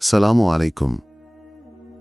சலாமு அலைக்கும்.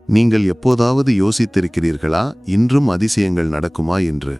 நீங்கள் எப்போதாவது யோசித்திருக்கிறீர்களா? இன்றும் அதிசயங்கள் நடக்குமா என்று.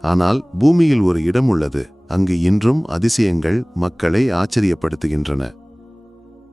ஆனால் பூமியில் ஒரு இடம் உள்ளது. அங்கு இன்றும் அதிசயங்கள் மக்களை ஆச்சரியப்படுத்துகின்றன.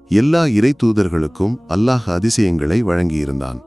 எல்லா இறை தூதர்களுக்கும் அல்லாஹ் அதிசயங்களை வழங்கியிருந்தான்.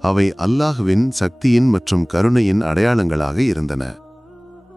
அவை அல்லாஹ்வின் சக்தியின் மற்றும் கருணையின் அடையாளங்களாக இருந்தன.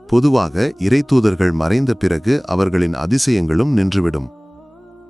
பொதுவாக இறை தூதர்கள் மறைந்த பிறகு அவர்களின் அதிசயங்களும் நின்றுவிடும்.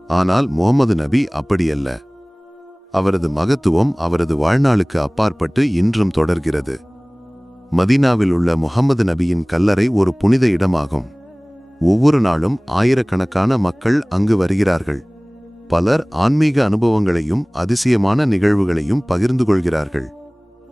ஆனால் முகமது நபி அப்படியல்ல. அவரது மகத்துவம் அவரது வாழ்நாளுக்கு அப்பாற்பட்டு இன்றும் தொடர்கிறது. மதீனாவில் உள்ள முகமது நபியின் கல்லறை ஒரு புனித இடமாகும். ஒவ்வொரு நாளும் ஆயிரக்கணக்கான மக்கள் அங்கு வருகிறார்கள். பலர் ஆன்மீக அனுபவங்களையும் அதிசயமான நிகழ்வுகளையும் பகிர்ந்து கொள்கிறார்கள்.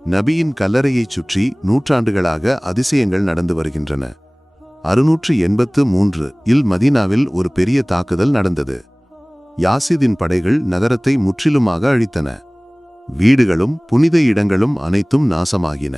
நபியின் கல்லறையைச் சுற்றி நூற்றாண்டுகளாக அதிசயங்கள் நடந்து வருகின்றன. அறுநூற்று எண்பத்து மூன்று இல் மதீனாவில் ஒரு பெரிய தாக்குதல் நடந்தது. யாசிதின் படைகள் நகரத்தை முற்றிலுமாக அழித்தன. வீடுகளும் புனித இடங்களும் அனைத்தும் நாசமாகின.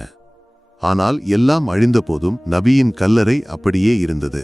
ஆனால் எல்லாம் அழிந்தபோதும் நபியின் கல்லறை அப்படியே இருந்தது.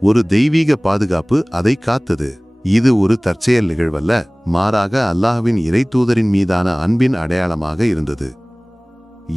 ஒரு தெய்வீக பாதுகாப்பு அதை காத்தது. இது ஒரு தற்செயல் நிகழ்வல்ல மாறாக அல்லாஹ்வின் இறை தூதரின் மீதான அன்பின் அடையாளமாக இருந்தது.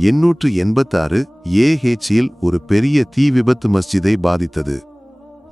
எண்ணூற்று எண்பத்தாறு ஏஹெச்சியில் ஒரு பெரிய தீ விபத்து மஸ்ஜிதை பாதித்தது.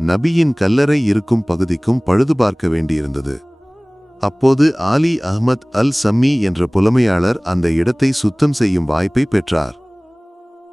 நபியின் கல்லறை இருக்கும் பகுதிக்கும் பழுது பார்க்க வேண்டியிருந்தது. அப்போது ஆலி அஹ்மத் அல் சம்மி என்ற புலமையாளர் அந்த இடத்தை சுத்தம் செய்யும் வாய்ப்பை பெற்றார்.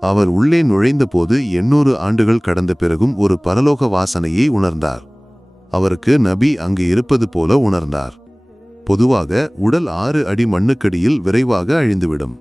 அவர் உள்ளே நுழைந்தபோது எண்ணூறு ஆண்டுகள் கடந்த பிறகும் ஒரு பரலோக வாசனையை உணர்ந்தார். அவருக்கு நபி அங்கு இருப்பது போல உணர்ந்தார். பொதுவாக உடல் ஆறு அடி மண்ணுக்கடியில் விரைவாக அழிந்துவிடும்.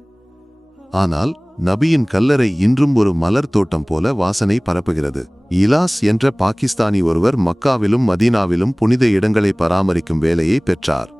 ஆனால் நபியின் கல்லறை இன்றும் ஒரு மலர் தோட்டம் போல வாசனை பரப்புகிறது. இலாஸ் என்ற பாகிஸ்தானி ஒருவர் மக்காவிலும் மதீனாவிலும் புனித இடங்களை பராமரிக்கும் வேலையை பெற்றார்.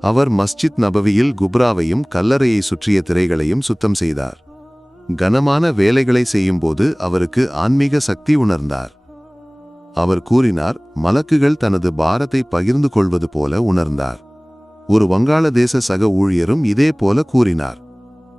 அவர் மஸ்ஜித் நபவியில் குப்ராவையும் கல்லறையை சுற்றிய திரைகளையும் சுத்தம் செய்தார். கனமான வேலைகளை செய்யும்போது அவருக்கு ஆன்மீக சக்தி உணர்ந்தார். அவர் கூறினார் மலக்குகள் தனது பாரத்தை பகிர்ந்து கொள்வது போல உணர்ந்தார். ஒரு வங்காளதேச சக ஊழியரும் இதே போல கூறினார்.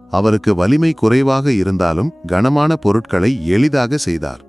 அவருக்கு வலிமை குறைவாக இருந்தாலும் கனமான பொருட்களை எளிதாக செய்தார்.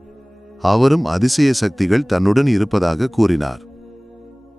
அவரும் அதிசய சக்திகள் தன்னுடன் இருப்பதாக கூறினார்.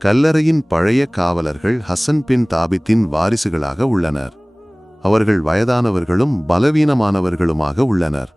கல்லறையின் பழைய காவலர்கள் ஹசன் பின் தாபித்தின் வாரிசுகளாக உள்ளனர். அவர்கள் வயதானவர்களும் பலவீனமானவர்களுமாக உள்ளனர்.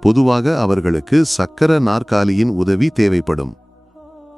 பொதுவாக அவர்களுக்கு சக்கர நாற்காலியின் உதவி தேவைப்படும்.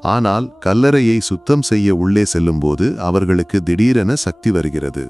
ஆனால் கல்லறையை சுத்தம் செய்ய உள்ளே செல்லும்போது அவர்களுக்கு திடீரென சக்தி வருகிறது.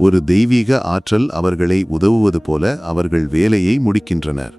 ஒரு தெய்வீக ஆற்றல் அவர்களை உதவுவது போல அவர்கள் வேலையை முடிக்கின்றனர்.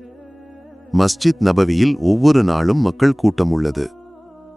மஸ்ஜித் நபவியில் ஒவ்வொரு நாளும் மக்கள் கூட்டம் உள்ளது.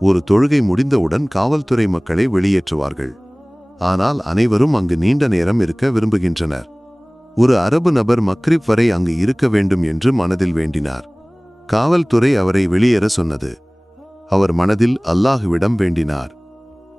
ஒரு தொழுகை முடிந்தவுடன் காவல்துறை மக்களை வெளியேற்றுவார்கள். ஆனால் அனைவரும் அங்கு நீண்ட நேரம் இருக்க விரும்புகின்றனர். ஒரு அரபு நபர் மக்ரிப் வரை அங்கு இருக்க வேண்டும் என்று மனதில் வேண்டினார். காவல்துறை அவரை வெளியேற சொன்னது. அவர் மனதில் அல்லாஹுவிடம் வேண்டினார்.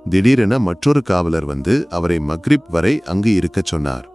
திடீரென மற்றொரு காவலர் வந்து அவரை மக்ரிப் வரை அங்கு இருக்கச் சொன்னார்.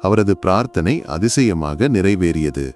அவரது பிரார்த்தனை அதிசயமாக நிறைவேறியது.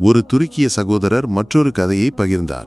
ஒரு துருக்கிய சகோதரர் மற்றொரு கதையை பகிர்ந்தார்.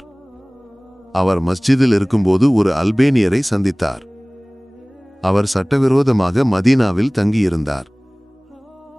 அவர் மஸ்ஜிதில் இருக்கும்போது ஒரு அல்பேனியரை சந்தித்தார். அவர் சட்டவிரோதமாக மதீனாவில் தங்கியிருந்தார்.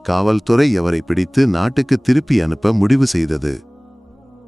காவல்துறை அவரை பிடித்து நாட்டுக்கு திருப்பி அனுப்ப முடிவு செய்தது.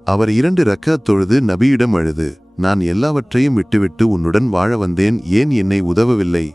அவர் இரண்டு ரக்கத் தொழுது நபியிடம் அழுது நான் எல்லாவற்றையும் விட்டுவிட்டு உன்னுடன் வாழ வந்தேன் ஏன் என்னை உதவவில்லை?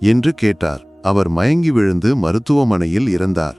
என்று கேட்டார். அவர் மயங்கி விழுந்து மருத்துவமனையில் இறந்தார்.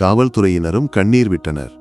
காவல்துறையினரும் கண்ணீர் விட்டனர்.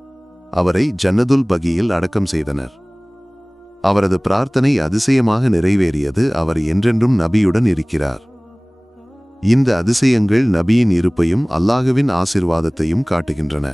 அவரை ஜன்னதுல் பகியில் அடக்கம் செய்தனர். அவரது பிரார்த்தனை அதிசயமாக நிறைவேறியது. அவர் என்றென்றும் நபியுடன் இருக்கிறார். இந்த அதிசயங்கள் நபியின் இருப்பையும் அல்லாஹுவின் ஆசிர்வாதத்தையும் காட்டுகின்றன.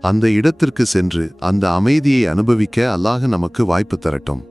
அந்த இடத்திற்கு சென்று அந்த அமைதியை அனுபவிக்க அல்லாஹ் நமக்கு வாய்ப்பு தரட்டும்.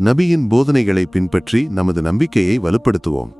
நபியின் போதனைகளை பின்பற்றி நமது நம்பிக்கையை வலுப்படுத்துவோம்.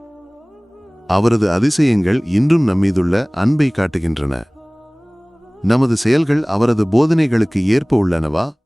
அவரது அதிசயங்கள் இன்றும் நம்மீதுள்ள அன்பை காட்டுகின்றன. நமது செயல்கள் அவரது போதனைகளுக்கு ஏற்ப உள்ளனவா?